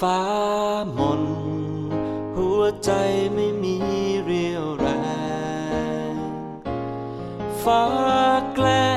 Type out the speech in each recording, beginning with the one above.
ฟ้ามน หัวใจไม่มีเรียวแรง ฟ้าแกล้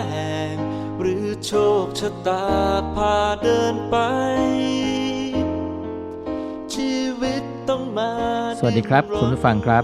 ง หรือโชคชะตาพาเดินไป ชีวิตต้องมาสวัสดีครับ คุณผู้ฟังครับ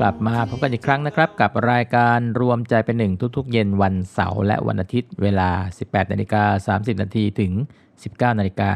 กลับมาพบกันอีกครั้งนะครับ กับรายการรวมใจเป็นหนึ่งทุกๆ เย็นวันเสาร์และวันอาทิตย์เวลา 18นาฬิกา30นาทีถึง 19นาฬิกา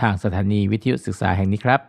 ทางสถานีวิทยุศึกษาแห่งนี้ครับ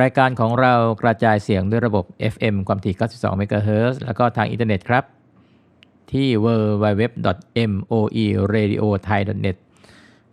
รายการของเรากระจายเสียงด้วยระบบ FM ความถี่ 92 MHz แล้วก็ทางอินเทอร์เน็ตครับ ที่ www.moeradiothai.net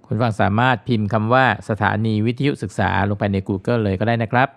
คุณฟังสามารถพิมพ์คำว่าสถานีวิทยุศึกษาลงไปใน Google เลยก็ได้นะครับ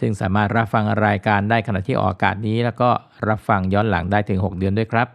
ซึ่งสามารถรับฟังรายการได้ขณะที่ออกอากาศนี้ แล้วก็รับฟังย้อนหลังได้ถึง 6 เดือนด้วยครับ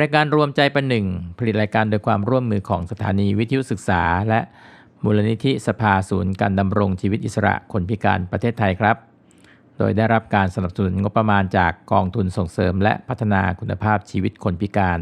รายการรวมใจป็นหนึ่ง ผลิตรายการโดยความร่วมมือของสถานีวิทยุศึกษา และมูลนิธิสภาศูนย์การดำรงชีวิตอิสระคนพิการประเทศไทยครับ โดยได้รับการสนับสนุนงบประมาณจากกองทุนส่งเสริม และพัฒนาคุณภาพชีวิตคนพิการ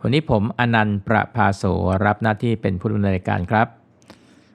วันนี้ผมอนันต์ประภาโสรับหน้าที่เป็นผู้ดำเนินรายการครับ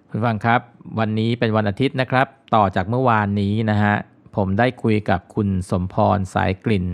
คุณฟังครับ วันนี้เป็นวันอาทิตย์นะครับ ต่อจากเมื่อวานนี้นะฮะผมได้คุยกับคุณสมพรสายกลิ่น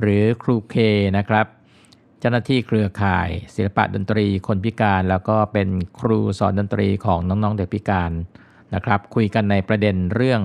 หรือครูเคนะครับ เจ้าหน้าที่เครือข่าย ศิลปะดนตรีคนพิการ แล้วก็เป็นครูสอนดนตรีของน้องๆเด็กพิการนะครับคุยกันในประเด็นเรื่อง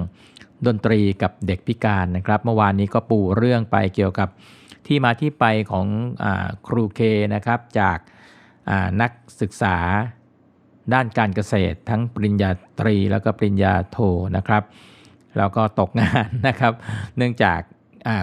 ดนตรีกับเด็กพิการนะครับ เมื่อวานนี้ก็ปูเรื่องไปเกี่ยวกับที่มาที่ไปของอครูเคนะครับจากนักศึกษาด้านการเกษตร ทั้งปริญญาตรีแล้วก็ปริญญาโทนะครับ แล้วก็ตกงานนะครับ เนื่องจาก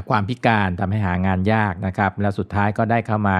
ความพิการทำให้หางานยากนะครับ แล้วสุดท้ายก็ได้เข้ามา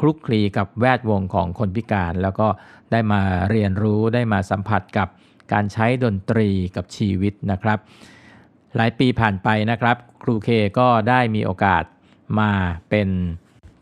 คลุกคลีกับแวดวงของคนพิการ แล้วก็ได้มาเรียนรู้ได้มาสัมผัสกับการใช้ดนตรีกับชีวิตนะครับ หลายปีผ่านไปนะครับ ครูเคก็ได้มีโอกาสมาเป็น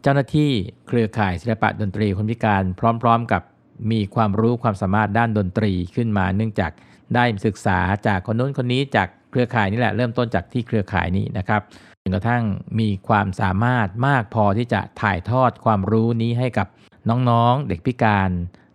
เจ้าหน้าที่เครือข่ายศิลปะดนตรีคนพิการ พร้อม ๆ กับมีความรู้ความสามารถด้านดนตรีขึ้นมา เนื่องจากได้ศึกษาจากคนนู้นคนนี้จากเครือข่ายนี่แหละเริ่มต้นจากที่เครือข่ายนี้นะครับ นกระทั่งมีความสามารถมากพอที่จะถ่ายทอดความรู้นี้ให้กับน้องๆเด็กพิการ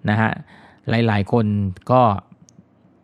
นะฮะหลายๆ คนก็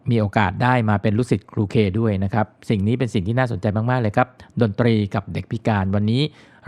มีโอกาสได้มาเป็นลูกศิษย์ครูเคด้วยนะครับ สิ่งนี้เป็นสิ่งที่น่าสนใจมาก ๆ เลยครับ ดนตรีกับเด็กพิการวันนี้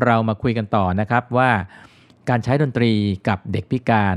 เรามาคุยกันต่อนะครับว่าการใช้ดนตรีกับเด็กพิการ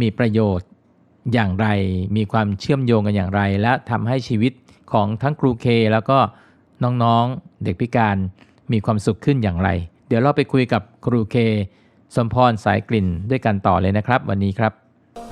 มีประโยชน์อย่างไร มีความเชื่อมโยงกันอย่างไร และทำให้ชีวิตของทั้งครูเค แล้วก็น้องๆเด็กพิการ มีความสุขขึ้นอย่างไร เดี๋ยวเราไปคุยกับครูเค สมพรสายกลิ่นด้วยกันต่อเลยนะครับ วันนี้ครับ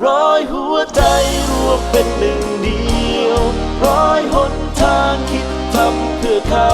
ร้อยหัวใจรวมเป็นหนึ่งเดียวร้อยหนทางคิดทำเพื่อเขา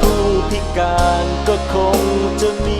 ผู้พิการก็คงจะมี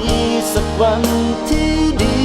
สักวันที่ดี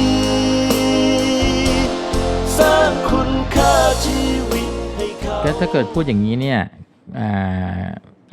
สร้างคุณค่าชีวิตให้เขาแล้วถ้าเกิดพูดอย่างนี้เนี่ย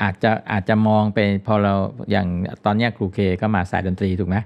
อ่าอาจจะอาจจะมองไปพอเราอย่างตอนเนี้ยครูเคก็มาสายดนตรีถูกไหม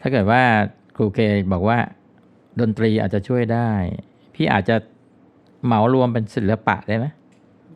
ถ้าเกิดว่าครูเคบอกว่าดนตรีอาจจะช่วยได้ พี่อาจจะเหมารวมเป็นศิลปะได้ไหม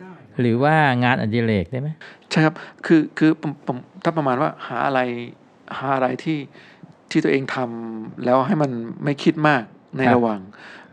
ได้หรือว่างานอดิเรกได้ไหมใช่ครับคือคือผมผมถ้าประมาณว่าหาอะไรหาอะไรที่ที่ตัวเองทำแล้วให้มันไม่คิดมากในระหว่าง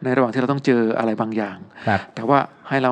ในระหว่างที่เราต้องเจออะไรบางอย่างครับแต่ว่าให้เรา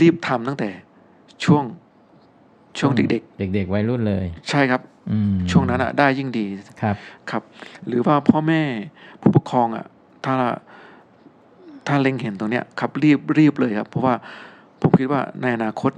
รีบทำตั้งแต่ช่วง ช่วงเด็กเด็ก ๆ วัยรุ่นเลยๆใช่ครับอืมช่วงนั้นอะ ได้ยิ่งดีครับ ครับ หรือว่าพ่อแม่ผู้ปกครองอะ ถ้าถ้าเล็งเห็นตรงเนี้ยครับรีบรีบเลยครับ เพราะว่าผมคิดว่าในอนาคต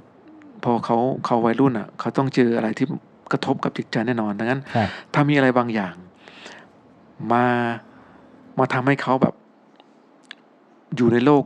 พอเขาเขาวัยรุ่นอะ เขาต้องเจออะไรที่กระทบกับจิตใจแน่นอนดังนั้นครับถ้ามีอะไรบางอย่าง มามาทำให้เขาแบบ อยู่ในโลก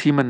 ที่มัน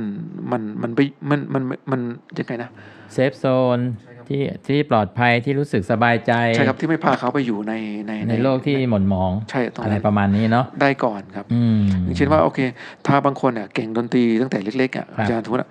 มันมันไม่มันมันมันมันยังไงนะเซฟโซน ที่ที่ปลอดภัยที่รู้สึกสบายใจใช่ครับที่ไม่พาเขาไปอยู่ในในในโลกที่หม่นหมองใช่ตรงอะไรนั้นประมาณนี้เนาะได้ก่อนครับอืมอย่างเช่นว่าโอเค ถ้าบางคนเนี่ยเก่งดนตรีตั้งแต่เล็กๆอะครับอาจารย์สมมติอะ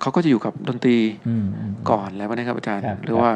เขาก็จะอยู่กับดนตรีอืมอืมก่อนแล้วนะครับอาจารย์ครับหรือว่า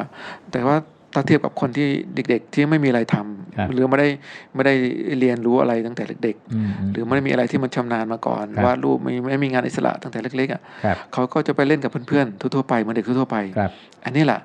แต่ว่าถ้าเทียบกับคนที่เด็ก ๆ ที่ไม่มีอะไรทำครับหรือไม่ได้ไม่ได้เรียนรู้อะไรตั้งแต่เด็กอืมๆหรือไม่ได้มีอะไรที่มันชำนาญมาก่อนครับวาดรูปไม่ไม่มีงานอิสระตั้งแต่เล็กๆอะครับเขาก็จะไปเล่นกับเพื่อนๆทั่วๆไปเหมือนเด็กทั่วๆไปครับอันนี้แหละ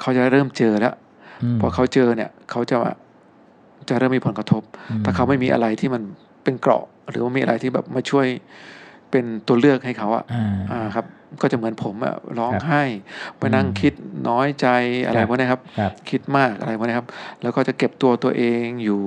เขาจะเริ่มเจอแล้วมพอเขาเจอเนี่ย เขาจะจะเริ่มมีผลกระทบอืมถ้าเขาไม่มีอะไรที่มันเป็นเกราะ หรือว่ามีอะไรที่แบบมาช่วยเป็นตัวเลือกให้เขาอะอ่าอ่าครับ ก็จะเหมือนผมอะร้องครับไห้ไปนั่งอืมคิดน้อยใจอะไรครับพวกนี้ครับครับ คิดมากอะไรพวกนี้ครับ แล้วก็จะเก็บตัวตัวเองอยู่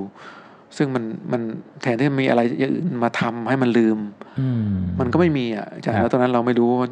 ซึ่งมันมันแทนที่จะมีอะไรอย่างอื่นมาทำให้มันลืมอืมมันก็ไม่มีอะอาจารครัย์บแล้วตอนนั้นเราไม่รู้ว่ามัน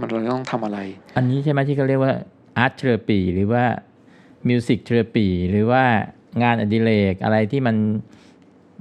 มันเราต้องทำอะไร อันนี้ใช่ไหมที่เขาเรียกว่า อาร์ตเทอปีหรือว่ามิวสิกเทอปีหรือว่างานอดิเรกอะไรที่มัน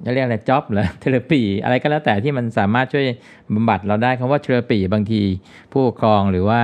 จะเรียกอะไรจ็อบหรอเทอปีอะไรก็แล้วแต่ที่มันสามารถช่วยบำบัดเราได้คำว่าเทอปีบางทีผู้ปกครองหรือว่า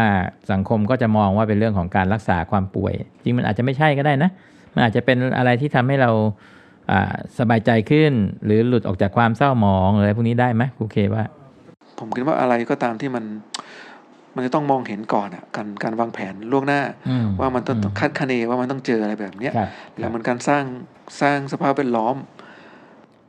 สังคมก็จะมองว่าเป็นเรื่องของการรักษาความป่วย จริงมันอาจจะไม่ใช่ก็ได้นะ มันอาจจะเป็นอะไรที่ทำให้เราสบายใจขึ้น หรือหลุดออกจากความเศร้าหมองออะไรพวกนี้ได้ไหมครูเคว่า ผมคิดว่าอะไรก็ตามที่มัน มันจะต้องมองเห็นก่อนอะการการวางแผนล่วงหน้าอืมว่ามันต้องอืมคาดคะเนว่ามันต้องเจออะไรแบบเนี้ยครับแล้วมันการสร้างสร้างสภาพแวดล้อม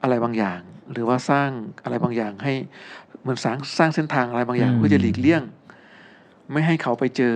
อะไรบางอย่าง หรือว่าสร้างอะไรบางอย่างให้เหมือนสร้างสร้างเส้นทางอะไรบางอย่างอืมเพื่อจะหลีกเลี่ยง ไม่ให้เขาไปเจอ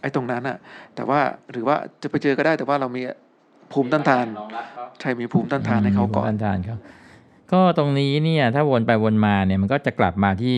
ไอ้ตรงนั้นอะ แต่ว่าหรือว่าจะไปเจอก็ได้แต่ว่าเรามีภูมิต้านทานใช่มีภูมิต้านทานให้เขาก่อนต้านทานเขา ก็ตรงนี้เนี่ยถ้าวนไปวนมาเนี่ยมันก็จะกลับมาที่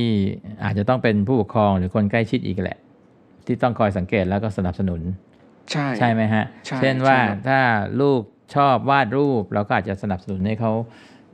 อาจจะต้องเป็นผู้ปกครองหรือคนใกล้ชิดอีกแหละ ที่ต้องคอยสังเกตแล้วก็สนับสนุน ใช่ใช่ไหมฮะใช่เช่นว่าใช่ครับถ้าลูกชอบวาดรูปเราก็อาจจะสนับสนุนให้เขา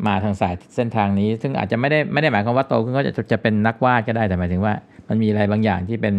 มาทางสายเส้นทางนี้ ซึ่งอาจจะไม่ได้ไม่ได้หมายความว่าโตขึ้นก็จะจะเป็นนักวาดก็ได้แต่หมายถึงว่า มันมีอะไรบางอย่างที่เป็น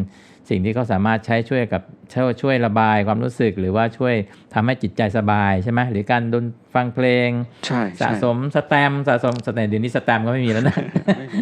สิ่งที่เขาสามารถใช้ช่วยกับช่วยช่วยระบายความรู้สึก หรือว่าช่วยทำให้จิตใจสบายใช่ไหมหรือการดนฟังเพลงใช่สะใช่สมสแตมป์สะสมสแตมป์เดี๋ยวนี้สแตมป์ก็ไม่มีแล้วนะไม่มี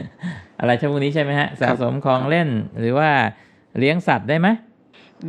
อะไรเช่นพวกนี้ใช่ไหมฮะสะสมของเล่นหรือว่าเลี้ยงสัตว์ได้ไหม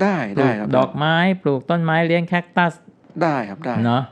ได้ปลูได้กครับดอกไม้ปลูกต้นไม้เลี้ยงแคคตัสได้ครับได้เนาะ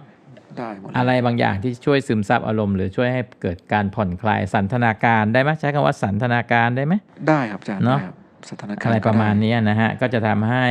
ได้หมดเลยอะไรบางอย่างที่ช่วยซึมซับอารมณ์หรือช่วยให้เกิดการผ่อนคลายสันทนาการได้ไหมใช้คำว่าสันทนาการได้ไหมได้ครับอาจารย์เนอะได้ครับ สถานการณ์อะไรประมาณนี้นะฮะก็จะทำให้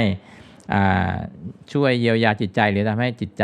ช่วยเยียวยาจิตใจหรือทำให้จิตใจ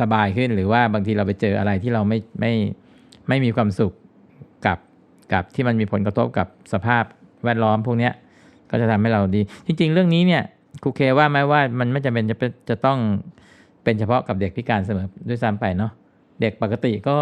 สบายขึ้น หรือว่าบางทีเราไปเจออะไรที่เราไม่ไม่ไม่มีความสุขกับกับที่มันมีผลกระทบกับสภาพแวดล้อมพวกเนี้ยก็จะทำให้เราดี จริง ๆ เรื่องนี้เนี่ยครูเคว่าไหมว่ามันไม่จำเป็นจะเป็นจะต้องเป็นเฉพาะกับเด็กพิการเสมอด้วยซ้ำไปเนาะเด็กปกติก็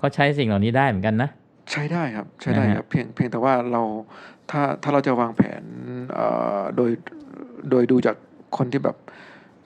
ก็ใช้สิ่งเหล่านี้ได้เหมือนกันนะ ใช้ได้ครับ ใช้ได้นะฮะครับเพียงเพียงแต่ว่าเราถ้าถ้าเราจะวางแผนเอ่อโดยโดยดูจากคนที่แบบ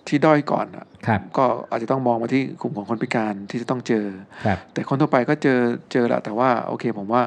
ที่ด้อยก่อนอะครับก็อาจจะต้องมองมาที่กลุ่มของคนพิการที่จะต้องเจอครับแต่คนทั่วไปก็เจอเจอแหละแต่ว่าโอเค ผมว่า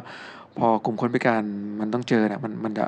พอกลุ่มคนพิการมันต้องเจอเนี่ยมันมันจะ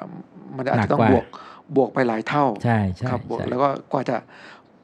มันจะอาจจะต้องหนับกวกกว่าบวกไปหลายเท่าใช่ใช่ครับบวกใช่แล้วก็กว่าจะ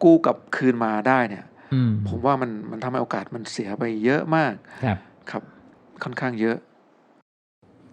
กู้กลับคืนมาได้เนี่ยอืมผมว่ามันมันทำให้โอกาสมันเสียไปเยอะมากครับครับค่อนข้างเยอะ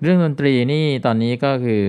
เรื่องดนตรีนี่ตอนนี้ก็คือ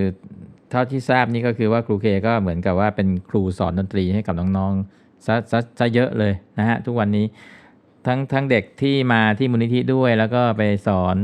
เท่าที่ทราบนี่ก็คือว่าครูเคก็เหมือนกับว่าเป็นครูสอนดนตรีให้กับน้องๆซะซะซะเยอะเลยนะฮะทุกวันนี้ทั้งทั้งเด็กที่มาที่มูลนิธิด้วย แล้วก็ไปสอน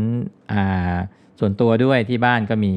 อ่าส่วนตัวด้วยที่บ้านก็มี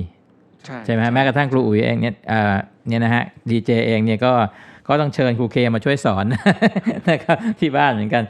ใช่ใช่ไหมฮะแม้กระทั่งครูอุ๋ยเองเนี่ยเอ่อเนี่ยนะฮะดีเจเองเนี่ยก็ก็ต้องเชิญครูเคมาช่วยสอนนะครับที่บ้านเหมือนกัน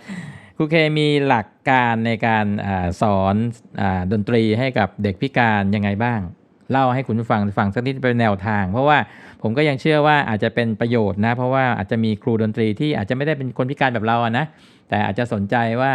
ครูเคมีหลักการในการอสอนอดนตรีให้กับเด็กพิการยังไงบ้าง เล่าให้คุณฟังฟังสักนิดเป็นแนวทาง เพราะว่าผมก็ยังเชื่อว่าอาจจะเป็นประโยชน์นะ เพราะว่าอาจจะมีครูดนตรีที่อาจจะไม่ได้เป็นคนพิการแบบเราอะนะแต่อาจจะสนใจว่า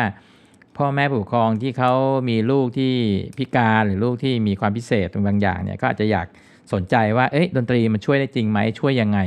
พ่อแม่ผู้ปกครองที่เขามีลูกที่พิการหรือลูกที่มีความพิเศษบางอย่างเนี่ยก็อาจจะอยากสนใจว่าเอ๊ะดนตรีมันช่วยได้จริงไหมช่วยยังไง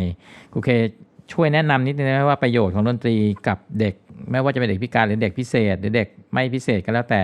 ครูเคช่วยแนะนำนิดนึงนะว่าประโยชน์ของดนตรีกับเด็ก ไม่ว่าจะเป็นเด็กพิการหรือเด็กพิเศษ หรือเด็กไม่พิเศษก็แล้วแต่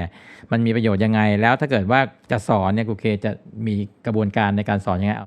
มันมีประโยชน์ยังไง แล้วถ้าเกิดว่าจะสอนเนี่ยครูเคจะมีกระบวนการในการสอนยังไงเอา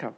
ครับ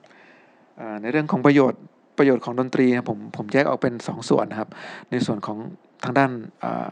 อ่าในเรื่องของประโยชน์ประโยชน์ของดนตรีนะผมผมแยกออกเป็นสองส่วนนะครับ ในส่วนของทางด้านอ่า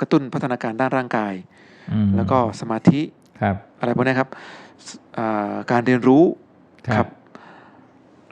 กระตุ้นพัฒนาการด้านร่างกายอืมแล้วก็สมาธิครับอะไรพวกนี้ครับสอ่าการเรียนรู้ครับ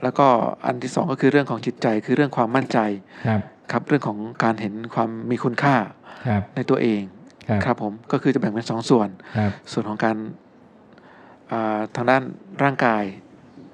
แล้วก็อันที่สองก็คือเรื่องของจิตใจคือเรื่องความมั่นใจ ครับครับเรื่องของการเห็นความมีคุณค่าครับในตัวเองครับครับผมก็คือจะแบ่งเป็นสองส่วนครับส่วนของการอ่าทางด้านร่างกาย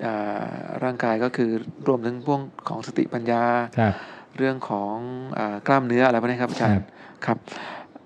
อ่าร่างกายก็คือรวมถึงพวกของสติปัญญาครับเรื่องของอากล้ามเนื้ออะไรพวกนี้ครับอาจารครับย์ครับ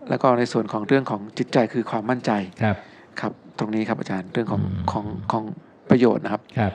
แล้วก็ในส่วนของเรื่องของจิตใจคือความมั่นใจครับครับ ตรงนี้ครับอาจารย์เรื่องของอืมของของประโยชน์นะครับครับ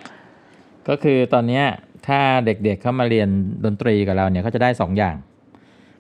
ก็คือตอนเนี้ย ถ้าเด็กๆเข้ามาเรียนดนตรีกับเราเนี่ยเขาจะได้สองอย่าง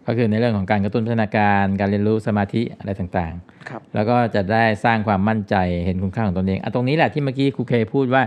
ก็คือในเรื่องของการกระตุ้นพัฒนาการการเรียนรู้สมาธิอะไรต่างครับๆแล้วก็จะได้สร้างความมั่นใจเห็นคุณค่าของตนเองอะตรงนี้แหละที่เมื่อกี้ครูเคพูดว่า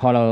พอเรา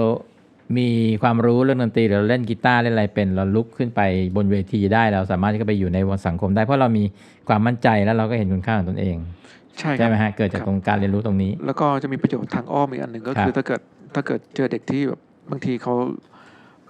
มีความรู้เรื่องดนตรีหรือเราเล่นกีตาร์เล่นอะไรเป็น เราลุกขึ้นไปบนเวทีได้เราสามารถที่จะไปอยู่ในสังคมได้เพราะเรามีความมั่นใจแล้วเราก็เห็นคุณค่าของตนเอง ใช่คใช่รับไหมฮะเกิดจากครับตรงการเรียนรู้ตรงนี้ แล้วก็จะมีประโยชน์ทางอ้อมอีกอันหนึ่งก็ครับคือถ้าเกิดถ้าเกิดเจอเด็กที่แบบบางทีเขา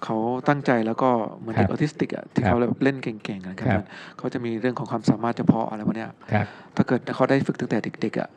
เขาตั้งใจแล้วก็เหมือนเด็คกรัอบอทิสติกอะที่ครับเขาแบบเล่นเก่งๆกันคครัรับบเขาจะมีเรื่องของความสามารถเฉพาะอะไรพวกเนี้ยครับถ้าเกิดเขาได้ฝึกตั้งแต่เด็กๆอะ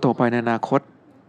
โตไปในอนาคต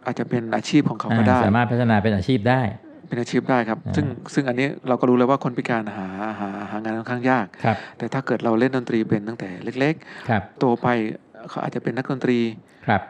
อาจจะเป็นอาชีพของเขาก็อ่าได้ สามารถพัฒนาเป็นอาชีพได้ เป็นอาชีพได้ครับอ่าซึ่งซึ่งอันนี้เราก็รู้เลยว่าคนพิการหาหาหางานค่อนข้างยากครับแต่ถ้าเกิดเราเล่นดนตรีเป็นตั้งแต่เล็กครับๆโตไปเขาอาจจะเป็นนักดนตรีครับ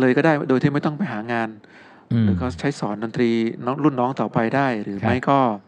เลยก็ได้โดยที่ไม่ต้องไปหางานอืมหรือเขาใช้สอนดนตรีน้องรุ่นน้องต่อไปได้ หรือครับไม่ก็อ่า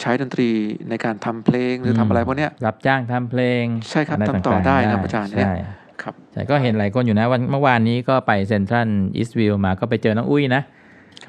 ใช้ดนตรีในการทำเพลงหรือทำอะไรพวกเนี้ยรับจ้างทำเพลง ใช่ครับะไทำต่อางๆได้ครับอาจารย์เนี่ยใช่ครับใช่ก็เห็นหลายคนอยู่นะวันเมื่อวานนี้ก็ไปเซนทรัลอีสต์วิวมาก็ไปเจอน้องอุ้ยนะ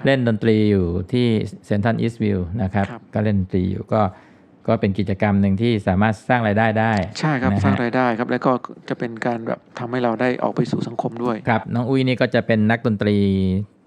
เล่นดนตรีอยู่ที่เซนทรัลอีสต์วิวนะครับครับก็เล่นดนตรีอยู่ก็ก็เป็นกิจกรรมหนึ่งที่สามารถสร้างรายได้ได้ ใช่ครับนะฮะสร้างรายได้ครับ แล้วก็จะเป็นการแบบทำให้เราได้ออกไปสู่สังคมด้วย ครับน้องอุ้ยนี่ก็จะเป็นนักดนตรี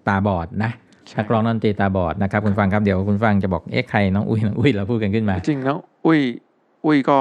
ตาบอดนะใช่ นักร้องดนตรีตาบอดนะครับคุณฟังครับเดี๋ยวคุณฟังจะบอกเอ๊ะใครน้องอุ้ยน้องอุ้ยเราพูดกันขึ้นมา จริงแล้วอุ้ยอุ้ยก็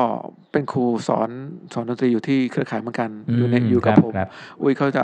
เป็นครูสอนสอนดนตรีอยู่ที่เครือข่ายเหมือนกันอยู่ในอืมอยู่กับครับผมครับอุ้ยเขาจะ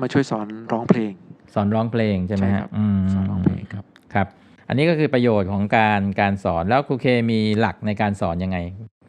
มาช่วยสอนร้องเพลง สอนร้องเพลงใช่ไหมใช่ฮะครับอืมสอนร้องเพลงครับครับ อันนี้ก็คือประโยชน์ของการการสอนแล้วครูเคมีหลักในการสอนยังไง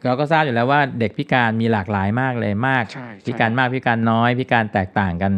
เราก็ทราบอยู่แล้วว่าเด็กพิการมีหลากหลายมากเลยมากใช่ใช่พิการมากพิการน้อย พิการแตกต่างกัน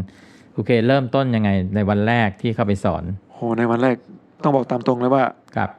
ครูเคเริ่มต้นยังไงในวันแรกที่เข้าไปสอน โหในวันแรกต้องบอกตามตรงเลยว่าครับ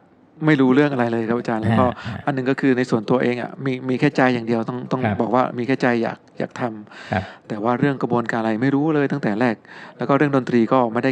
ไม่รู้เรื่องอะไรเลยครับอาจารย์แล้วก็อ่าอันหนึ่งก็คือในส่วนตัวเองอะมีมีแค่ใจอย่างเดียวต้องต้องครับบอกว่ามีแค่ใจอยากอยากทำครับแต่ว่าเรื่องกระบวนการอะไรไม่รู้เลยตั้งแต่แรก แล้วก็เรื่องดนตรีก็ไม่ได้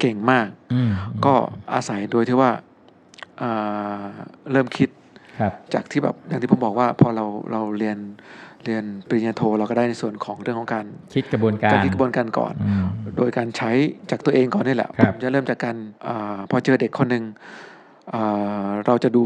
เก่งมากอืมก็อาศัยโดยที่ว่าอ่าเริ่มคิดครับจากที่แบบอย่างที่ผมบอกว่าพอเราเราเรียน เรียนปริญญาโทเราก็ได้ในส่วนของเรื่องของการคิดกระบวนการการคิดกระบวนการก่อนอืมโดยการใช้จากตัวเองก่อนนี่แหละครัผบมจะเริ่มจากการอาพอเจอเด็กคนหนึ่งอ่าเราจะดู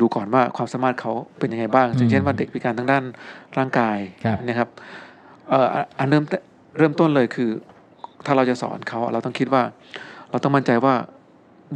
ดูก่อนว่าความสามารถเขาเป็นยังไงบ้างอย่างเช่นว่าเด็กพิการทางด้านร่างกายครับนะครับเอ่ออะอันเริ่มเริ่มต้นเลยคือ ถ้าเราจะสอนเขาเราต้องคิดว่า เราต้องมั่นใจว่า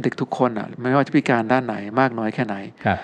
เด็กทุกคนอะไม่ว่าจะพิการด้านไหนมากน้อยแค่ไหนครับ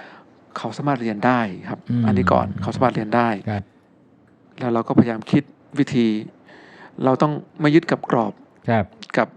เขาสามารถเรียนได้ครับอืมอันนี้ก่อนเขาสามารถเรียนได้ครับ แล้วเราก็พยายามคิดวิธี เราต้องไม่ยึดกับกรอบครับกับ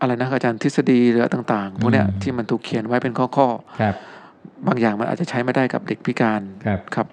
อะไรนะอาจารย์ทฤษฎีหรือต่าง ๆ พวกเนี้ยอืมที่มันถูกเขียนไว้เป็นข้อครับๆบางอย่างมันอาจจะใช้ไม่ได้กับเด็กพิการครับครับ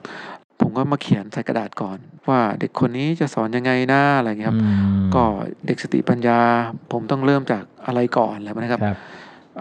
ผมก็มาเขียนใส่กระดาษก่อน ว่าเด็กคนนี้จะสอนยังไงนะอะไรอย่างเงี้ยครับอืมก็เด็กสติปัญญา ผมต้องเริ่มจากอะไรก่อนอะไรแบบนะครับครับ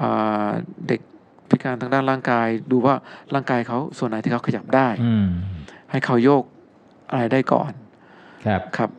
อ่าเด็กพิการทางด้านร่างกาย ดูว่าร่างกายเขาส่วนไหนที่เขาขยับได้อืมให้เขาโยก อะไรได้ก่อนครับครับ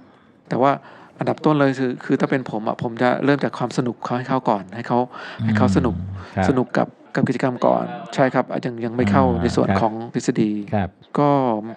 แต่ว่าอันดับต้นเลยคือคือถ้าเป็นผมอะผมจะเริ่มจากความสนุกเขาให้เขาก่อน ให้เขาให้เขาสนุกครับสนุกกับกับกิจกรรมก่อนใช่ครับอาจจะยังยังไม่เข้าอ่าในส่วนครับของทฤษฎีครับก็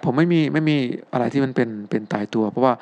ผมไม่มีไม่มีอะไรที่มันเป็นเป็นตายตัว เพราะว่า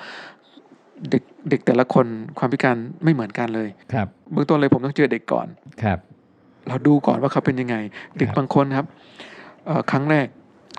เด็กเด็กแต่ละคนความพิการไม่เหมือนกันเลยครับเบื้องต้นเลยผมต้องเจอเด็กก่อนครับ เราดูก่อนว่าเขาเป็นยังไง เด็กครับบางคนครับเอ่อครั้งแรก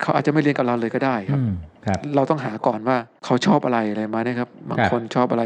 เขาอาจจะไม่เรียนกับเราเลยก็ได้ครับอืมครับ เราต้องหาก่อนว่าเขาชอบอะไรอะไรมาเนี่ยครับบางครับคนชอบอะไร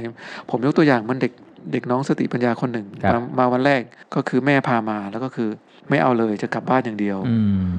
ผมยกตัวอย่างเหมันเด็กเด็กน้องสติปัญญาคนหนึ่งครับมามาวันแรกก็คือแม่พามาแล้วก็คือไม่เอาเลยจะกลับบ้านอย่างเดียวอืม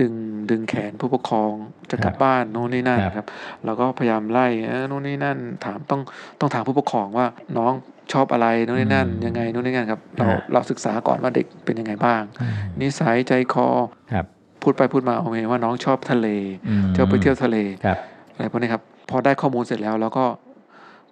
ดึงดึงแขนผู้ปกครองจะกลับครับบ้านโน่นนี่นั่นครับครับเราก็พยายามไล่เอ้อโน่นนี่นั่น ถามต้องต้องถามผู้ปกครองว่าน้องชอบอะไรโน่นนี่นั่น ยังไงโน่นนี่นั่นครับ เราอ่าเราศึกษาก่อนว่าเด็กเป็นยังไงบ้างอืมนิสัยใจคอครับ พูดไปพูดมาเอาไงว่าน้องชอบทะเลอืมชอบไปเที่ยวทะเลครับอะไรพวกนี้ครับ พอได้ข้อมูลเสร็จแล้วเราก็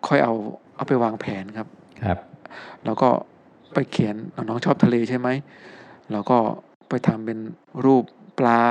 ค่อยเอาเอาไปวางแผนครับครับ แล้วก็ไปเขียนน้องชอบทะเลใช่ไหมเราก็ไปทำเป็นรูปปลา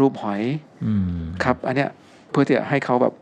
รูปหอยอืมครับ อันเนี้ยเพื่อที่จะให้เขาแบบ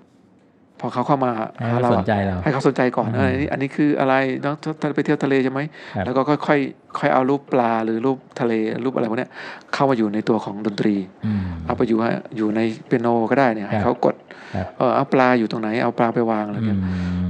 พอเขาเข้ามาให้หาเขาเราสนอะใจเราให้เขาสนใจก่อนอืมเอออันนี้อันนี้คืออะไรน้องชอบไปเที่ยวทะเลใช่ไหมครับแล้วก็ค่อยค่อยค่อยเอารูปปลาหรือรูปทะเลรูปอะไรพวกเนี้ยเข้ามาอยู่ในตัวของดนตรีอืมเอาไปอยู่ฮะอยู่ในเปียโนก็ได้เนี่ยให้ครับเขากดครับเออเอาปลาอยู่ตรงไหนเอาปลาไปวางอะไรอืเงี้ย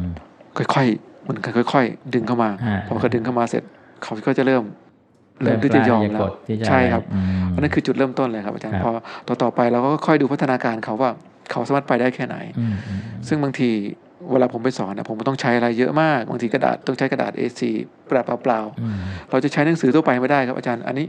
มค่อยๆมันค่อย ๆ ดึงเข้ามาอ่าพอเขาดึงเข้ามาเสร็จเขาก็จะเริ่มเริ่มที่จะยอมกแล้วดที่จะใช่ครับอืมอันนั้นคือจุดเริ่มต้นเลยครับอาจารครัย์บพอต่อต่อไปเราก็ค่อยดูพัฒนาการเขาว่า เขาสามารถไปได้แค่ไหนอืมอืมซึ่งบางทีเวลาผมไปสอนนะผมก็ต้องใช้อะไรเยอะมากบางทีกระดาษต้องใช้กระดาษ A4 กระดาษเปล่าอืมๆเราจะใช้หนังสือทั่วไปไม่ได้ครับอาจารย์ อันนี้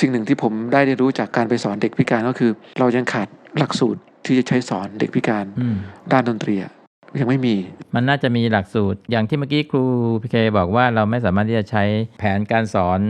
สิ่งหนึ่งที่ผมได้เรียนรู้จากการไปสอนเด็กพิการก็คือ เรายังขาดหลักสูตรที่จะใช้สอนเด็กพิการอืมด้านดนตรีอะยังไม่มี มันน่าจะมีหลักสูตร อย่างที่เมื่อกี้ครูพีเคบอกว่าเราไม่สามารถที่จะใช้แผนการสอน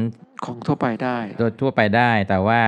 ของทั่วไปได้ โดยทั่วไปได้ แต่ว่า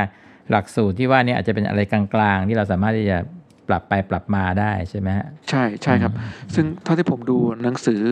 หลักสูตรที่ว่าเนี่ยอาจจะเป็นอะไรกลางๆ ที่เราสามารถที่จะ ปรับไปปรับมาได้ใช่ไหมฮะใช่ใช่ครับ ซึ่งเท่าที่ผมดูหนังสือ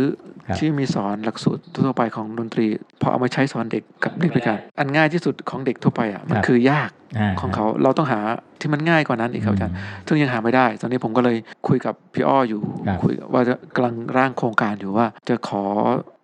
ครับที่มีสอนหลักสูตรทั่วไปของดนตรีพอเอามาใช้สอนเด็กกับเด็กพิการอันง่ายที่สุดของเด็กทั่วไปอะมันคือยากาของเขาเราต้องหาที่มันง่ายกว่านั้นอีกครับอาจารย์ซึ่งยังหาไม่ได้ ตอนนี้ผมก็เลยคุยกับพี่อ้ออยู่ครับคุยว่าจะกำลังร่างโครงการอยู่ว่า จะขอ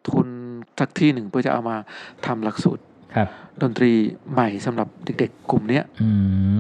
ทุนสักที่หนึ่งเพื่อจะเอามาทำหลักสูตรครับดนตรีใหม่สำหรับเด็ก ๆ กลุ่มเนี้ยอื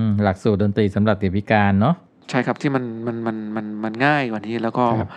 มหลักสูตรดนตรีสำหรับเด็กพิการเนาะ ใช่ครับที่มันมันมันมันมันง่ายกว่านี้แล้วก็ครับ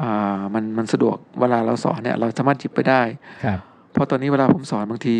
อ่ามันมันสะดวกเวลาเราสอนเนี่ยเราสามารถหยิบไปได้ ครับ เพราะตอนนี้เวลาผมสอนบางที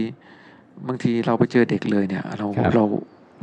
บางทีเราไปเจอเด็กเลยเนี่ย เราครับ เรา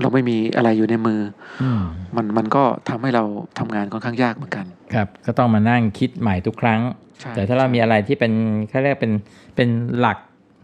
เราไม่มีอะไรอยู่ในมือ อืมมันมันก็ทำให้เราทำงานค่อนข้างยากเหมือนกัน ครับ ก็ต้องมานั่งคิดใหม่ทุกครั้ง ใช่ แต่ถ้าเรามีอะไรที่เป็นเขาเรียกเป็นเป็นหลัก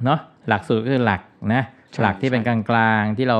เนาะหลักสูตรก็คือหลักนะหลักที่เป็นกลางๆที่เรา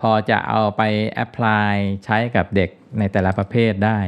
พอจะเอาไปแอพพลายใช้กับเด็กในแต่ละประเภทได้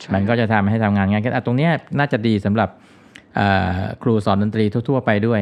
ใช่มันก็จะทำให้ทำงานง่ายขึ้นอะตรงเนี้ยน่าจะดีสำหรับเอ่อครูสอนดนตรีทั่ว ๆ ไปด้วย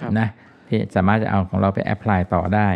ครับนะที่สามารถจะเอาของเราไปแอพพลายต่อได้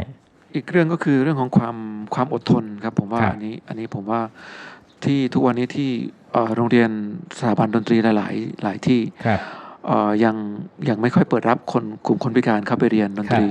อีกเรื่องก็คือเรื่องของความความอดทนครับ ผมว่าครับอันนี้อันนี้ผมว่าที่ทุกวันนี้ที่เอ่อโรงเรียนสถาบันดนตรีหลาย ๆ หลายที่ครับเอ่อยังยังไม่ค่อยเปิดรับคนกลุ่มคนพิการเข้าไปเรียนดนตรี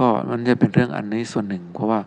ก็มันจะเป็นเรื่องอันนี้ส่วนหนึ่ง เพราะว่า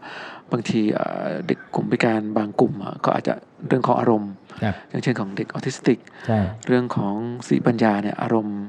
บางทีเอ่อเด็กกลุ่มพิการบางกลุ่มอะก็อาจจะเรื่องของอารมณ์ครับอย่างเช่นของเด็กออทิสติกใช่เรื่องของสติปัญญาเนี่ยอารมณ์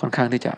ค่อนข้างที่จะ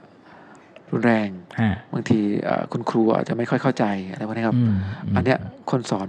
รุนแรงฮะบางทีเอ่อคุณครูอาจจะไม่ค่อยเข้าใจอะไรพวกนี้ครับอืมมอันเนี้ยคนสอน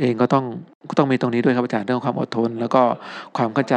เองก็ต้องก็ต้องมีตรงนี้ด้วยครับอาจารย์เรื่องความอดทน แล้วก็ความเข้าใจ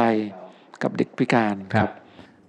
กับเด็กพิการครับ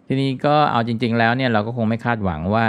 ทีนี้ก็เอาจริง ๆ แล้วเนี่ยเราก็คงไม่คาดหวังว่า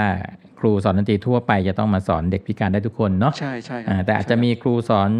ครูสอนดนตรีทั่วไปจะต้องมาสอนเด็กพิการได้ทุกคนเนาะใช่ใช่ครัอ่าบแต่อาจจะใช่ครับมีครูสอน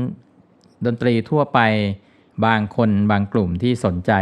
ดนตรีทั่วไปบางคนบางกลุ่มที่สนใจ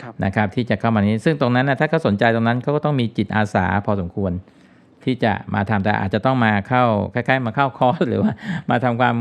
ครับนะครับที่จะเข้ามานี้ ซึ่งตรงนั้นนะถ้าเขาสนใจตรงนั้นเขาก็ต้องมีจิตอาสาพอสมควร ที่จะมาทำแต่อาจจะต้องมาเข้าคล้ายๆ มาเข้าคอร์สหรือว่ามาทำความ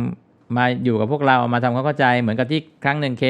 มาอยู่กับพวกเรามาทำความเข้าใจเหมือนกับที่ครั้งหนึ่งเค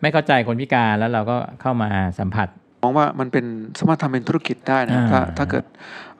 ไม่เข้าใจคนพิการแล้วเราก็เข้ามาสัมผัสมองว่ามันเป็นสามารถทำเป็นธุรกิจได้นะถ้าอ่าถ้าเกิด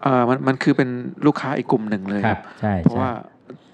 เอ่อมันมันคือเป็นลูกค้าอีกกลุ่มหนึ่งเลยครับใช่เพราะใช่ว่า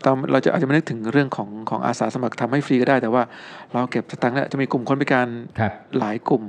ตอนเราจะอาจจะไม่นึกถึงเรื่องของของอาสาสมัครทำให้ฟรีก็ได้ แต่ว่าเราเก็บสตังค์แล้วจะมีกลุ่มคนพิการครับหลายกลุ่ม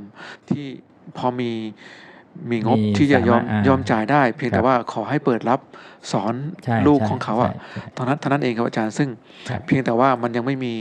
ที่พอมีมีงบมีที่จะยอมสามารถอ่ายยอมจ่ายได้ เพียงครับแต่ว่าขอให้เปิดรับสอนใช่ลูกใช่ของเขาอะใช่ใช่ตอนนั้นเท่านั้นเองครับอาจารย์ซึ่งครับเพียงแต่ว่ามันยังไม่มี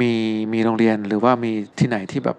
มีมีโรงเรียนหรือว่ามีที่ไหนที่แบบ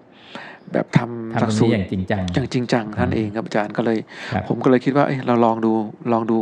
แบบทำทำหตลัรกงสูนี้ตรอย่างจริงจังอย่างจริงจังท่านเองครับอาจารย์ก็เลยครับผมก็เลยคิดว่าเอ้ยเราลองดูลองดู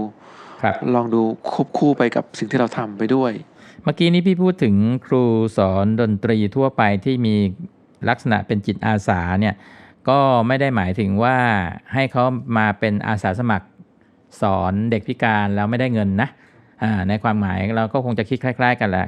ครับลองดูควบคู่ไปกับสิ่งที่เราทำไปด้วย เมื่อกี้นี้พี่พูดถึงครูสอนดนตรีทั่วไปที่มีลักษณะเป็นจิตอาสาเนี่ยก็ไม่ได้หมายถึงว่าให้เขามาเป็นอาสาสมัครสอนเด็กพิการแล้วไม่ได้เงินนะอ่าในความหมายเราก็คงจะคิดคล้าย ๆ กันแหละ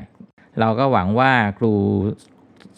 เราก็หวังว่าครู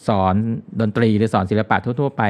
สอนดนตรีหรือสอนศิลปะทั่ว ๆ ไป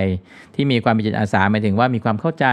ที่มีความเป็นจิตอาสาหมายถึงว่ามีความเข้าใจ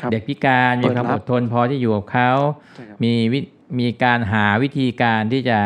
ครับเด็กพิการมีความเปิดรัอบดทนพอที่อยู่กับเขาใช่ครับมีวิมีการหาวิธีการที่จะ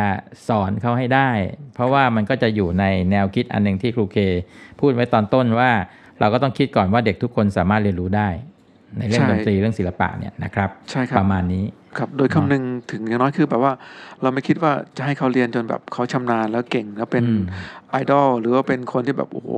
สอนเขาให้ได้ เพราะว่ามันก็จะอยู่ในแนวคิดอันหนึ่งที่ครูเค พูดไว้ตอนต้นว่า เราก็ต้องคิดก่อนว่าเด็กทุกคนสามารถเรียนรู้ได้ ในเรื่องใช่ดนตรีเรื่องศิลปะเนี่ยนะครับใช่ครัปบระมาณนี้ ครับโดยคำนึงถึงอย่างน้อยคือแบบว่าเราไม่คิดว่าจะให้เขาเรียนจนแบบเขาชำนาญแล้วเก่งแล้วเป็นอืมไอดอลหรือว่าเป็นคนที่แบบโอ้โห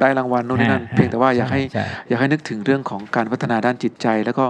ได้รางวัลนู่นนี่นั่นฮะเพียงแต่ว่าอยากให้ใช่อยากให้นึกถึงเรื่องของการพัฒนาด้านจิตใจ แล้วก็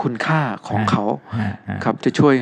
คุณค่าของเขาฮะฮะครับจะช่วย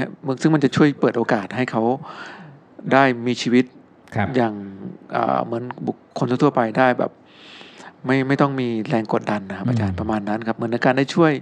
ซึ่งมันจะช่วยเปิดโอกาสให้เขาได้มีชีวิตครับอย่างเอ่อเหมือนบุคคลทั่วๆไปได้แบบไม่ไม่ต้องมีแรงกดดันนะครับอาจารย์ประมาณนั้นครับเหมือนในการได้ช่วย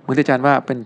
เหมือนที่อาจารย์ว่าเป็น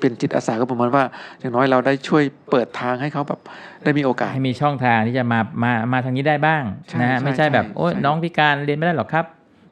เป็นจิตอาสาก็ประมาณว่า อย่างน้อยเราได้ช่วยเปิดทางให้เขาแบบได้มีโอกาส ให้มีช่องทางที่จะมามามาทางนี้ได้บ้างใช่นะฮะใช่ไม่ใช่แบบใช่โอ้ยใช่น้องพิการเรียนไม่ได้หรอกครับ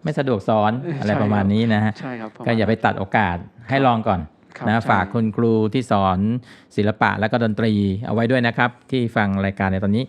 ไม่สะดวกสอนเออออะไรใช่ประมาณครับนี้นะฮะใช่ครับประมณก็อย่าไปตัดโอกาสให้ลองก่อนครับนะใช่ฝากคุณครูที่สอนศิลปะและก็ดนตรีเอาไว้ด้วยนะครับ ที่ฟังรายการในตอนนี้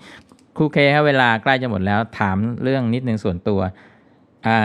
ครูเคครับเวลาใกล้จะหมดแล้วถามเรื่องนิดนึงส่วนตัวอ่า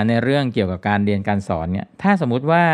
ในเรื่องเกี่ยวกับการเรียนการสอนเนี่ยถ้าสมมุติว่า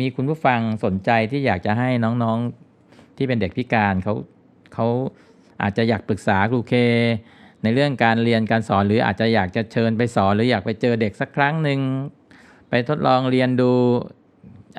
มีคุณผู้ฟังสนใจที่อยากจะให้น้องๆที่เป็นเด็กพิการเขาเขาอาจจะอยากปรึกษาครูเค ในเรื่องการเรียนการสอนหรืออาจจะอยากจะเชิญไปสอน หรืออยากไปเจอเด็กสักครั้งหนึ่งไปทดลองเรียนดู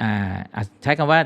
อ่าใช้คำว่า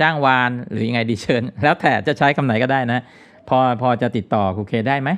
จ้างวานหรือยังไงดีเชิญ แล้วแต่จะใช้คำไหนก็ได้นะ พอพอจะติดต่อครูเคได้ไหม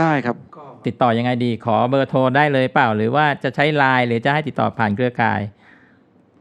ได้ครับ ติดต่อยังไงดี ขอเบอร์โทรได้เลยเปล่า หรือว่าจะใช้ไลน์หรือจะให้ติดต่อผ่านเครือข่าย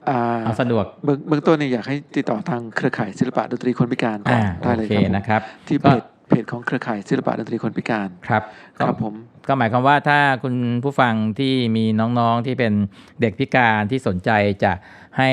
อ่าเอาสะดวกเบื้องเบื้องต้นเนี่ยอยากให้ติดต่อทางเครือข่ายศิลปะดนตรีคนพิการก่ออ่านได้โอเลยเคครับผมนะครับที่ก็เพจเพจของเครือข่ายศิลปะดนตรีคนพิการครับครับผมก็หมายความว่าถ้าคุณผู้ฟังที่มีน้องๆที่เป็นเด็กพิการที่สนใจจะให้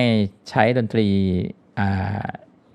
ใช้ดนตรีอ่า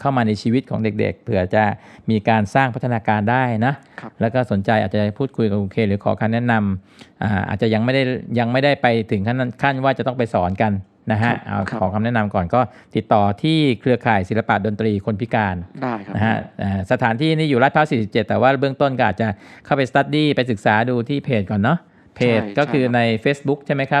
เข้ามาในชีวิตของเด็กๆ เผื่อจะมีการสร้างพัฒนาการได้นะครับแล้วก็สนใจอาจจะพูดคุยกับคุณเค หรือขอคำแนะนำอ่าอาจจะยังไม่ได้ยังไม่ได้ไปถึงขั้นนั้นขั้นว่าจะต้องไปสอนกันนะฮะเอาขอคำแนะนำก่อนก็ติดต่อที่เครือข่ายศิลปะดนตรีคนพิการได้ครับนะฮะอ่าสถานที่นี่อยู่ลาดพร้าว 47 แต่ว่าเบื้องต้นก็อาจจะเข้าไปสตัดดี้ไปศึกษาดูที่เพจก่อนเนาะเพจใช่ก็คือใช่ครับใน Facebook ใช่ไหมครั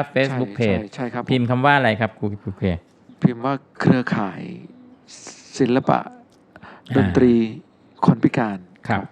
บ Facebook ใช่เพจใช่ใช่ครับพิมพ์คำว่าอะไรครับครูครูเพจพิมพ์ว่าเครือข่าย ศิลปะดนตรีคนพิการครับ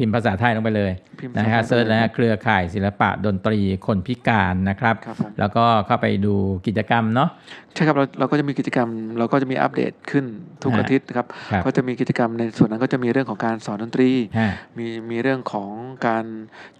พิมพ์ภาษาไทยลงไปเลยพิมพ์นะฮะภาษาไทยเซิร์ชนะฮะเครือข่ายศิลปะดนตรีคนพิการนะครับครับผมแล้วก็เข้าไปดูกิจกรรมเนาะใช่ครับเราเราก็จะมีกิจกรรม เราก็จะมีอัปเดตขึ้นทุกฮะอาทิตย์นะครับครับก็จะมีกิจกรรมในส่วนนั้นก็จะมีเรื่องของการสอนดนตรีฮะมีมีเรื่องของการ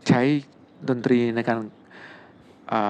ใช้ดนตรีในการอ่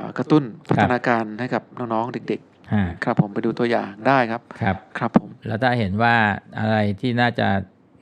ากระตุ้นพัฒนาการให้กับน้องๆเด็กฮะๆ ครับผมไปดูตัวอย่างได้ครับครับครับผมแล้วถ้าเห็นว่าอะไรที่น่าจะ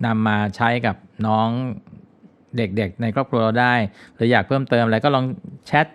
นำมาใช้กับน้องเด็กๆ ในครอบครัวเราได้ หรืออยากเพิ่มเติมอะไรก็ลองแชท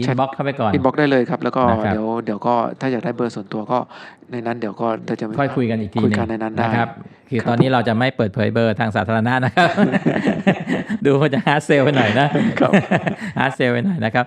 อินบ็อกเข้าไปก่อนอินบ็อกได้เลยครับ แล้วก็นะครับเดี๋ยวเดี๋ยวก็ถ้าอยากได้เบอร์ส่วนตัวก็ในนั้นเดี๋ยวก็เดี๋ยวจะค่อยคุยกันอีกทีคุยหนึงกันในนั้นได้นะครับคือครับตอนนี้เราจะไม่เปิดเผยเบอร์ทางสาธารณะนะครับ ดูมันจะฮาร์ดเซลไปหน่อยนะฮาร์ดเซลไปหน่อยนะครับ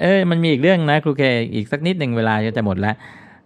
เอ้ยมันมีอีกเรื่องนะครูเคอีกสักนิดหนึ่งเวลาก็จะหมดแล้ว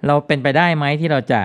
เราเป็นไปได้ไหมที่เราจะ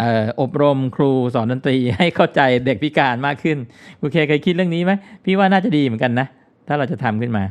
เอ่ออบรมครูสอนดนตรีให้เข้าใจเด็กพิการมากขึ้นครูเคเคยคิดเรื่องนี้ไหมพี่ว่าน่าจะดีเหมือนกันนะ ถ้าเราจะทำขึ้นมา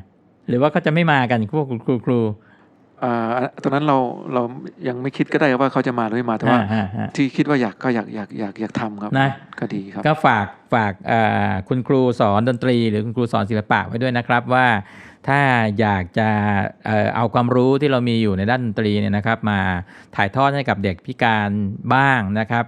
หรือว่าเขาจะไม่มากันพวกครูครูอ่าตอนนั้นเราเรายังไม่คิดก็ได้ว่าเขาจะมาหรือไม่มาแต่ว่าอ่าฮะที่คิดว่าอยากก็อยากอยากอยากอยากทำครับนะก็ดีครับ ก็ฝากฝากเอ่อคุณครูสอนดนตรี หรือคุณครูสอนศิลปะไว้ด้วยนะครับว่าถ้าอยากจะเอ่อเอาความรู้ที่เรามีอยู่ในด้านดนตรีเนี่ยนะครับ มาถ่ายทอดให้กับเด็กพิการบ้างนะครับ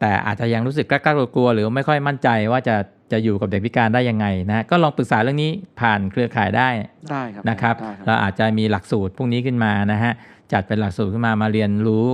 แต่อาจจะยังรู้สึกกล้าๆกลัวๆหรือไม่ค่อยมั่นใจว่าจะจะอยู่กับเด็กพิการได้ยังไงนะก็ลองปรึกษาเรื่องนี้ผ่านเครือข่ายได้ได้ครับนะครับได้ครับ เราอาจจะมีหลักสูตรพวกนี้ขึ้นมานะฮะจัดเป็นหลักสูตรขึ้นมามาเรียนรู้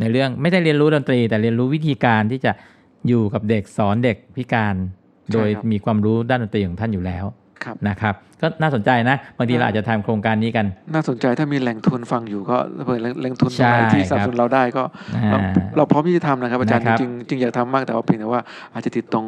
ในเรื่องไม่ได้เรียนรู้ดนตรี แต่เรียนรู้วิธีการที่จะอยู่กับเด็กสอนเด็กพิการ โดยมีความรู้ด้านดนตรีของท่านอยู่แล้วครับ นะครับก็น่าสนใจนะ บางทีครับเราอาจจะทำโครงการนี้กัน น่าสนใจถ้ามีแหล่งทุนฟังอยู่ก็เปิดแหล่งทุนตรงไหนใช่ที่สนับสนุนเราได้ก็เราอ่าเราพร้อมที่จะทำนะครับอาจารย์นะครับจริงๆจริงอยากทำมากแต่ว่าเพียงแต่ว่าอาจจะติดตรง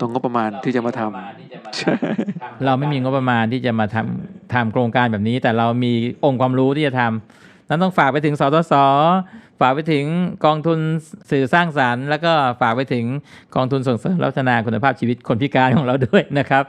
ตรงงบประมาณที่จะมาทำใช่เราไม่มีงบประมาณที่จะมาทำทำโครงการแบบนี้ แต่เรามีองค์ความรู้ที่จะทำนั้นต้องฝากไปถึงสทศฝากไปถึงกองทุนสื่อสร้างสารรค์ แล้วก็ฝากไปถึงกองทุนส่งเสริมและพัฒนาคุณภาพชีวิตคนพิการของเราด้วยนะครับ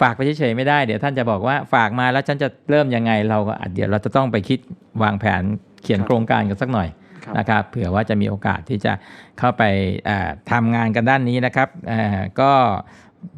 ฝากไปเฉยๆไม่ได้ เดี๋ยวท่านจะบอกว่าฝากมาแล้วฉันจะเริ่มยังไงเราก็อาจเดี๋ยวเราจะต้องไปคิดวางแผนเขียนครับโครงการกันสักหน่อยครับนะครับเผื่อว่าจะมีโอกาสที่จะเข้าไปอ่าทำงานกันด้านนี้นะครับอ่าก็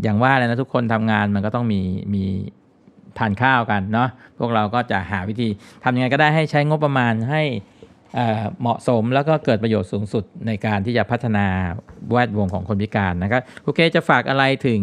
อย่างว่าเลยนะทุกคนทำงานมันก็ต้องมีมีทานข้าวกันเนาะพวกเราก็จะหาวิธีทำยังไงก็ได้ให้ใช้งบประมาณให้เอ่อเหมาะสมแล้วก็เกิดประโยชน์สูงสุดในการที่จะพัฒนาแวดวงของคนพิการนะครับโอเคจะฝากอะไรถึง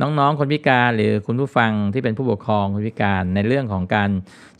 น้องๆ คนพิการหรือคุณผู้ฟังที่เป็นผู้ปกครองคนพิการในเรื่องของการ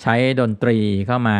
ใช้ดนตรีเข้ามา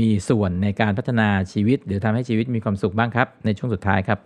มีส่วนในการพัฒนาชีวิต หรือทำให้ชีวิตมีความสุขบ้างครับ ในช่วงสุดท้ายครับ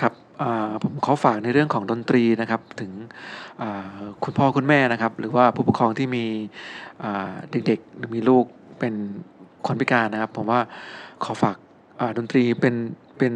ครับผมขอฝากในเรื่องของดนตรีนะครับถึงคุณพ่อคุณแม่นะครับ หรือว่าผู้ปกครองที่มีเด็กๆหรือมีลูกเป็นคนพิการนะครับ ผมว่าขอฝากดนตรีเป็นเป็น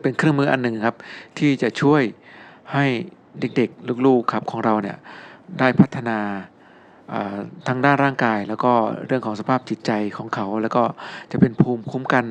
เป็นเครื่องมืออันหนึ่งครับ ที่จะช่วยให้ เด็กๆ ลูกๆครับของเราเนี่ยได้พัฒนาอ่าทั้งด้านร่างกาย แล้วก็เรื่องของสภาพจิตใจของเขา แล้วก็จะเป็นภูมิคุ้มกัน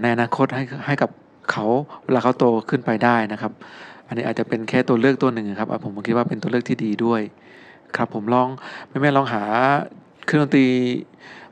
ในอนาคตให้ให้กับเขาเวลาเขาโตขึ้นไปได้นะครับ อันนี้อาจจะเป็นแค่ตัวเลือกตัวหนึ่งครับผมคิดว่าเป็นตัวเลือกที่ดีด้วยครับผมลองแม่แม่ลองหาเครื่องดนตรี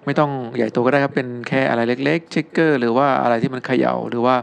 ไม่ต้องใหญ่โตก็ได้ครับเป็นแค่อะไรเล็ก ๆ เช็คเกอร์ หรือว่าอะไรที่มันเขย่าหรือว่า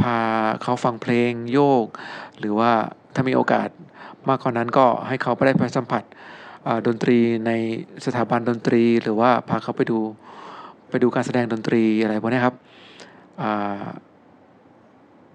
พาเขาฟังเพลงโยก หรือว่า ถ้ามีโอกาสมากกว่านนั้นก็ให้เขาไปได้ไปสัมผัสดนตรีในสถาบันดนตรี หรือว่าพาเขาไปดูไปดูการแสดงดนตรีอะไรพวกนี้ครับ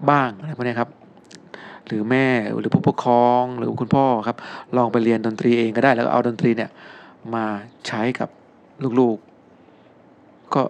บ้างอะไรพวกนี้ครับ หรือแม่หรือผู้ปกครองหรือคุณพ่อครับ ลองไปเรียนดนตรีเองก็ได้แล้วก็เอาดนตรีเนี่ยมาใช้กับลูกๆก็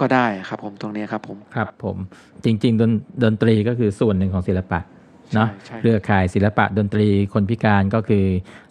ก็ได้ครับผมตรงนี้ครับผมครับผมจริง ๆ ดนดนตรีก็คือส่วนหนึ่งของศิลปะ เนาะใช่ใช่เครือข่ายศิลปะดนตรีคนพิการก็คือ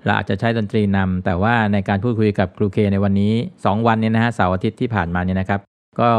เราอาจจะใช้ดนตรีนำแต่ว่าในการพูดคุยกับครูเคในวันนี้ 2 วันเนี่ยนะฮะเสาร์อาทิตย์ที่ผ่านมาเนี่ยนะครับ ก็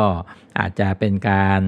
อาจจะเป็นการ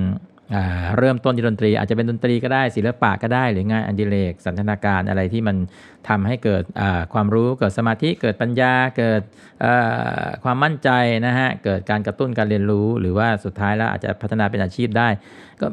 อ่าเริ่มต้นที่ดนตรี อาจจะเป็นดนตรีก็ได้ศิลปะก็ได้ หรืองานอดิเรกสันทนาการอะไรที่มันทำให้เกิดอ่าความรู้เกิดสมาธิเกิดปัญญาเกิดเอ่อความมั่นใจนะฮะเกิดการกระตุ้นการเรียนรู้ หรือว่าสุดท้ายแล้วอาจจะพัฒนาเป็นอาชีพได้ ก็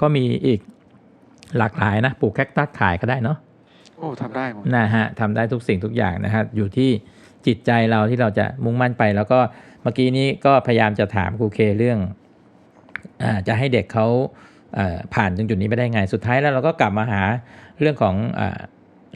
ก็มีอีก หลากหลายนะปลูกแคคตัสขายก็ได้เนาะโอ้ทำได้หมดนะฮะทำได้ทุกสิ่งทุกอย่างนะฮะอยู่ที่จิตใจเราที่เราจะมุ่งมั่นไป แล้วก็เมื่อกี้นี้ก็พยายามจะถามครูเคเรื่องอาจะให้เด็กเขาเอ่อผ่านตรงจุดนี้ไปได้ไงสุดท้ายแล้วเราก็กลับมาหาเรื่องของอา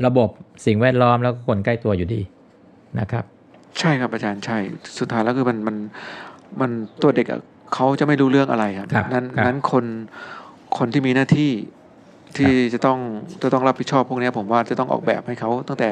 ระบบสิ่งแวดล้อมแล้วก็คนใกล้ตัวอยู่ดีนะครับ ใช่ครับอาจารย์ใช่สุดท้ายแล้วคือมันมันมันตัวเด็กอะเขาจะไม่รู้เรื่องอะไรครับครับนั้นครับนั้นคนคนที่มีหน้าที่ ที่จะต้องจะต้องรับผิดชอบพวกเนี้ยผมว่าจะต้องออกแบบให้เขาตั้งแต่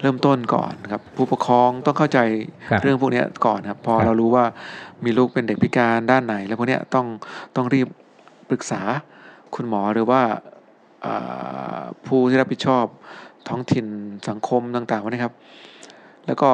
เริ่มต้นก่อนครับผู้ปกครองต้องเข้าใจครับเรื่องพวกเนี้ยก่อนครับพอครับเรารู้ว่ามีลูกเป็นเด็กพิการด้านไหน แล้วพวกเนี้ยต้องต้องรีบปรึกษาคุณหมอหรือว่าอ่าผู้ที่รับผิดชอบท้องถิ่นสังคมต่างๆพวกนี้ครับ แล้วก็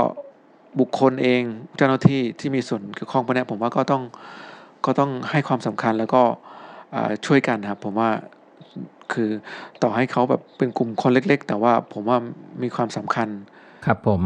บุคคลเองเจ้าหน้าที่ที่มีส่วนเกี่ยวข้องพวกเนี้ยผมว่าก็ต้องก็ต้องให้ความสำคัญแล้วก็อ่าช่วยกันครับผมว่า คือต่อให้เขาแบบเป็นกลุ่มคนเล็ก ๆ แต่ว่าผมว่ามีความสำคัญ ครับผม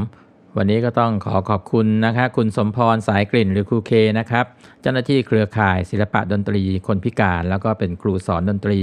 วันนี้ก็ต้องขอขอบคุณนะคะคุณสมพรสายกลิ่นหรือครูเคนะครับ เจ้าหน้าที่เครือข่ายศิลปะดนตรีคนพิการ แล้วก็เป็นครูสอนดนตรี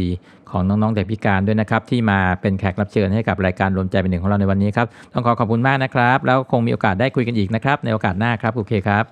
ของน้องๆเด็กพิการด้วยนะครับ ที่มาเป็นแขกรับเชิญให้กับรายการรวมใจเป็นหนึ่งของเราในวันนี้ครับต้องขอขอบคุณมากนะครับ แล้วคงมีโอกาสได้คุยกันอีกนะครับในโอกาสหน้าครับครูเคครับ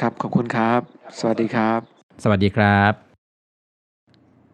ครับขอบคุณครับ สวัสดีครับ สวัสดีครับ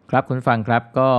ครับคุณฟังครับก็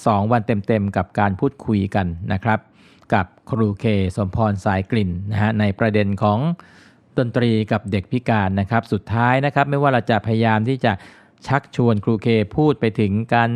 2 วันเต็มๆ กับการพูดคุยกันนะครับ กับครูเคสมพรสายกลิ่นนะฮะในประเด็นของดนตรีกับเด็กพิการนะครับ สุดท้ายนะครับ ไม่ว่าเราจะพยายามที่จะชักชวนครูเคพูดไปถึงการ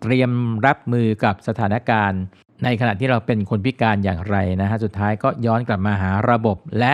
เตรียมรับมือกับสถานการณ์ ในขณะที่เราเป็นคนพิการอย่างไรนะฮะสุดท้ายก็ย้อนกลับมาหาระบบและ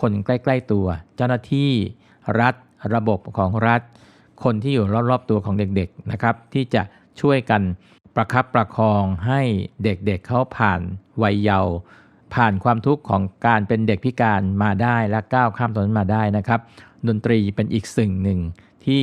คนใกล้ๆตัว เจ้าหน้าที่รัฐระบบของรัฐ คนที่อยู่รอบๆตัวของเด็กๆนะครับ ที่จะช่วยกัน ประคับประคองให้เด็กๆเเขาผ่านวัยเยาว์ผ่านความทุกข์ของการเป็นเด็กพิการมาได้และก้าวข้ามตรงนั้นมาได้นะครับ ดนตรีเป็นอีกสิ่งหนึ่งที่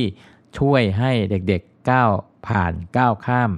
ช่วยให้เด็กๆก้าวผ่านก้าวข้าม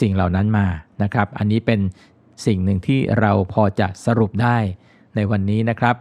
สิ่งเหล่านั้นมานะครับ อันนี้เป็นสิ่งหนึ่งที่เราพอจะสรุปได้ในวันนี้นะครับ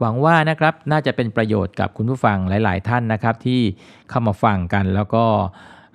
หวังว่านะครับน่าจะเป็นประโยชน์กับคุณผู้ฟังหลาย ๆ ท่านนะครับ ที่เข้ามาฟังกันแล้วก็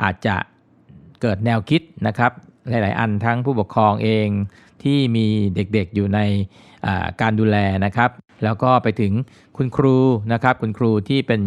อาจจะ เกิดแนวคิดนะครับหลาย ๆ อันทั้งผู้ปกครองเองที่มีเด็กๆอยู่ในการดูแลนะครับ แล้วก็ไปถึงคุณครูนะครับ คุณครูที่เป็น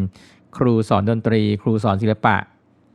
ครูสอนดนตรี ครูสอนศิลปะ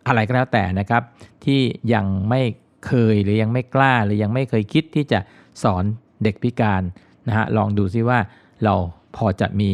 อะไรก็แล้วแต่นะครับ ที่ยังไม่เคยหรือยังไม่กล้าหรือยังไม่เคยคิดที่จะสอนเด็กพิการนะฮะลองดูซิว่าเราพอจะมี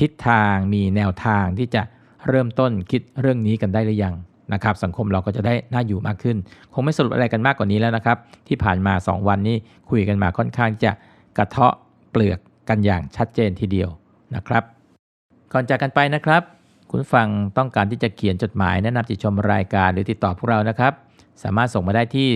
ทิศทางมีแนวทางที่จะเริ่มต้นคิดเรื่องนี้กันได้หรือยัง นะครับสังคมเราก็จะได้น่าอยู่มากขึ้น คงไม่สรุปอะไรกันมากกว่านี้แล้วนะครับ ที่ผ่านมา 2 วันนี้คุยกันมาค่อนข้างจะกระเทาะเปลือกกันอย่างชัดเจนทีเดียวนะครับ ก่อนจากกันไปนะครับ คุณฟังต้องการที่จะเขียนจดหมายแนะนำติตชมรายการหรือติดต่อพวกเรานะครับ สามารถส่งมาได้ที่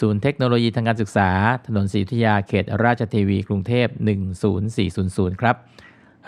ศูนย์เทคโนโลยีทางการศึกษา ถนนศรีอยุธยาเขตราชเทวีกรุงเทพ 10400 ครับ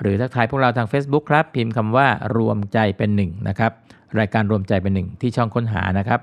หรือทักทายพวกเราทาง Facebook ครับ พิมพ์คำว่ารวมใจเป็นหนึ่งนะครับ รายการรวมใจเป็นหนึ่งที่ช่องค้นหานะครับ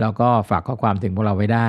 แล้วก็ฝากข้อความถึงพวกเราไว้ได้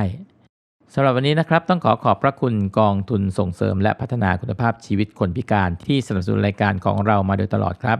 สำหรับวันนี้นะครับต้องขอขอบพระคุณกองทุนส่งเสริม และพัฒนาคุณภาพชีวิตคนพิการที่สนับสนุนรายการของเรามาโดยตลอดครับ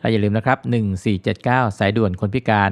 และอย่าลืมนะครับ 1479 สายด่วนคนพิการ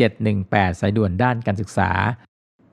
1718 สายด่วนด้านการศึกษา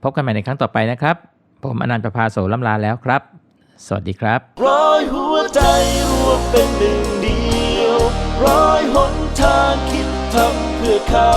พบกันใหม่ในครั้งต่อไปนะครับ ผมอนันต์ประภาโสล่ำลาแล้วครับ สวัสดีครับ ร้อยหัวใจรวมเป็นหนึ่งเดีร้อยหนทางคิด ทำเพื่อเขา